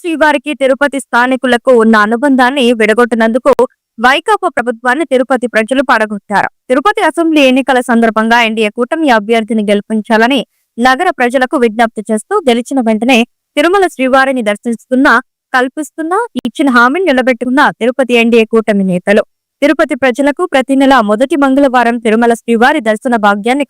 శ్రీవారికి తిరుపతి స్థానికులకు ఉన్న అనుబంధాన్ని విడగొట్టినందుకు వైకాపా ప్రభుత్వాన్ని తిరుపతి ప్రజలు పడగొట్టారు. తిరుపతి అసెంబ్లీ ఎన్నికల సందర్భంగా ఎన్డీఏ కూటమి అభ్యర్థిని గెలిపించాలని నగర ప్రజలకు విజ్ఞప్తి చేస్తూ గెలిచిన వెంటనే తిరుమల శ్రీవారిని దర్శిస్తున్న కల్పిస్తున్న ఇచ్చిన హామీని నిలబెట్టుకున్న తిరుపతి ఎన్డీఏ కూటమి నేతలు. తిరుపతి ప్రజలకు ప్రతి నెల మొదటి మంగళవారం తిరుమల శ్రీవారి దర్శన భాగ్యాన్ని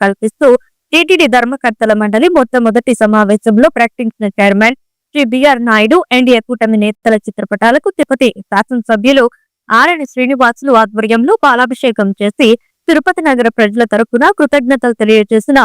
కల్పిస్తూ టీటీడీ ధర్మకర్తల మండలి మొట్టమొదటి సమావేశంలో ప్రకటించిన chairman Shri B R Naidu NDA కూటమి నేతల చిత్రపటాలకు తిరుపతి శాసనసభ్యులు ఆరణి శ్రీనివాసులు ఆధ్వర్యంలో పాలాభిషేకం చేసి తిరుపతి నగర ప్రజల తరపున కృతజ్ఞతలు తెలియజేసిన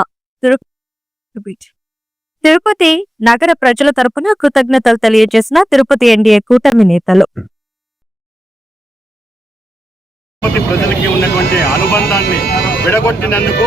తిరుపతి నగర ప్రజల తరపున కృతజ్ఞతలు తెలియజేసిన తిరుపతి ఎన్డీఏ కూటమి నేతలు. తిరుపతి ప్రజలకి ఉన్నటువంటి అనుబంధాన్ని విడగొట్టినందుకు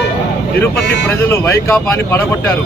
తిరుపతి ప్రజలు వైకాపాని పడగొట్టారు.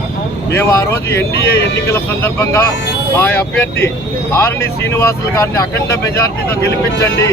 మేము ఆ రోజు ఎన్డీఏ ఎన్నికల సందర్భంగా మా అభ్యర్థి ఆర్ని శ్రీనివాసులు గారిని అఖండ మెజార్టీతో గెలిపించండి.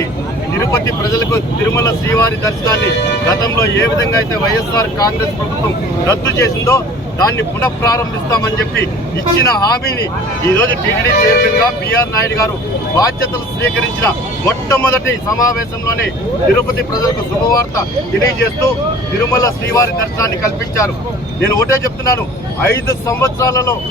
తిరుపతి ప్రజలకు తిరుమల శ్రీవారి దర్శనాన్ని గతంలో ఏ విధంగా అయితే వైఎస్ఆర్ కాంగ్రెస్ ప్రభుత్వం రద్దు చేసిందో దాన్ని పునఃప్రారంభిస్తామని చెప్పి ఇచ్చిన హామీని ఈరోజు రోజు టీటీడీ చైర్మన్గా బిఆర్ నాయుడు గారు బాధ్యతలు స్వీకరించిన మొట్టమొదటి సమావేశంలోనే తిరుపతి ప్రజలకు శుభవార్త తెలియజేస్తూ తిరుమల శ్రీవారి దర్శనాన్ని కల్పించారు. నేను ఒకటే చెప్తున్నాను ఐదు సంవత్సరాలలో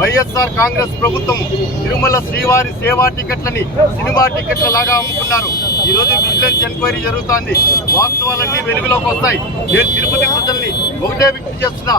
వైఎస్ఆర్ కాంగ్రెస్ ప్రభుత్వం తిరుమల శ్రీవారి సేవా టికెట్లని సినిమా టికెట్ల లాగా అమ్ముకున్నారు. ఈరోజు విజిలెన్స్ ఎంక్వైరీ జరుగుతోంది. వాస్తవాలన్నీ వెలుగులోకి వస్తాయి. నేను తిరుపతి ప్రజల్ని ఒకటే విజ్ఞప్తి చేస్తున్నా.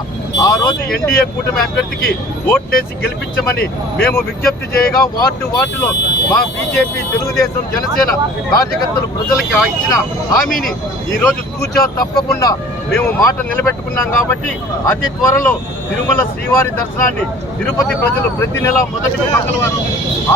ఆ రోజు ఎన్డీఏ కూటమి అభ్యర్థికి ఓట్లేసి గెలిపించమని మేము విజ్ఞప్తి చేయగా వార్డు వార్డులో మా బీజేపీ తెలుగుదేశం జనసేన కార్యకర్తలు ప్రజలకి ఇచ్చిన హామీని ఈరోజు తూచా తప్పకుండా మేము మాట నిలబెట్టుకున్నాం కాబట్టి అతి త్వరలో తిరుమల శ్రీవారి దర్శనాన్ని తిరుపతి ప్రజలు ప్రతి నెల మొదటి మంగళవారం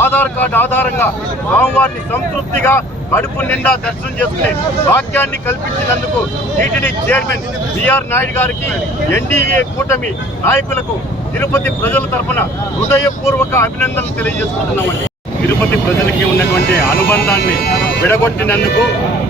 ఆధార్ కార్డు ఆధారంగా స్వామివారిని సంతృప్తిగా కడుపు నిండా దర్శనం చేసుకునే భాగ్యాన్ని కల్పించినందుకు టీటీడీ చైర్మన్ బిఆర్ నాయుడు గారికి ఎన్డీఏ కూటమి నాయకులకు తిరుపతి ప్రజల తరఫున హృదయపూర్వక అభినందనలు తెలియజేసుకుంటున్నామండి. తిరుపతి ప్రజలకి ఉన్నటువంటి అనుబంధాన్ని విడగొట్టినందుకు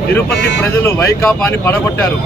తిరుపతి ప్రజలు వైకాపాని పడగొట్టారు.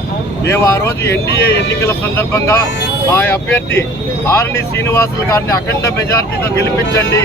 మేము ఆ రోజు ఎన్డీఏ ఎన్నికల సందర్భంగా మా అభ్యర్థి ఆర్ని శ్రీనివాసులు గారిని అఖండ మెజార్టీతో గెలిపించండి.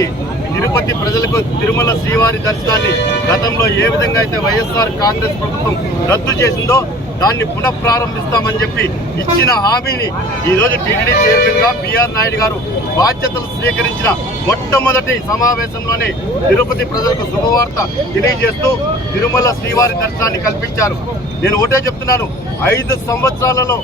తిరుపతి ప్రజలకు తిరుమల శ్రీవారి దర్శనాన్ని గతంలో ఏ విధంగా అయితే వైఎస్ఆర్ కాంగ్రెస్ ప్రభుత్వం రద్దు చేసిందో దాన్ని పునఃప్రారంభిస్తామని చెప్పి ఇచ్చిన హామీని ఈరోజు రోజు టీటీడీ చైర్మన్ నాయుడు గారు బాధ్యతలు స్వీకరించిన మొట్టమొదటి సమావేశంలోనే తిరుపతి ప్రజలకు శుభవార్త తెలియజేస్తూ తిరుమల శ్రీవారి దర్శనాన్ని కల్పించారు. నేను ఒకటే చెప్తున్నాను ఐదు సంవత్సరాలలో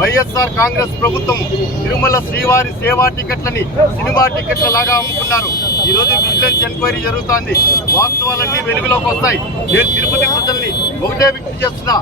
వైఎస్ఆర్ కాంగ్రెస్ ప్రభుత్వం తిరుమల శ్రీవారి సేవా టికెట్లని సినిమా టికెట్ల లాగా అమ్ముకున్నారు. ఈరోజు విజిలెన్స్ ఎంక్వైరీ జరుగుతోంది. వాస్తవాలన్నీ వెలుగులోకి వస్తాయి. నేను తిరుపతి ప్రజల్ని ఒకటే విజ్ఞప్తి చేస్తున్నా.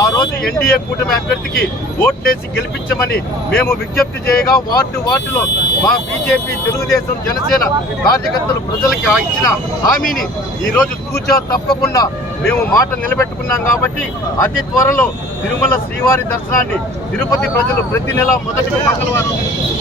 ఆ రోజు ఎన్డీఏ కూటమి అభ్యర్థికి ఓట్లేసి గెలిపించమని మేము విజ్ఞప్తి చేయగా వార్డు వార్డులో మా బీజేపీ తెలుగుదేశం జనసేన కార్యకర్తలు ప్రజలకి ఇచ్చిన హామీని ఈరోజు తూచా తప్పకుండా మేము మాట నిలబెట్టుకున్నాం కాబట్టి అతి త్వరలో తిరుమల శ్రీవారి దర్శనాన్ని తిరుపతి ప్రజలు ప్రతి నెల మొదటి మంగళవారం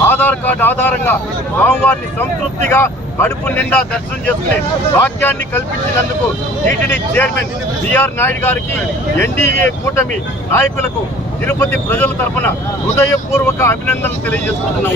ఆధార్ కార్డు ఆధారంగా స్వామివారిని సంతృప్తిగా కడుపు నిండా దర్శనం చేసుకునే భాగ్యాన్ని కల్పించినందుకు టీటీడీ చైర్మన్ బిఆర్ నాయుడు గారికి ఎన్డీఏ కూటమి నాయకులకు తిరుపతి ప్రజల తరఫున హృదయపూర్వక అభినందనలు తెలియజేసుకుంటున్నాం.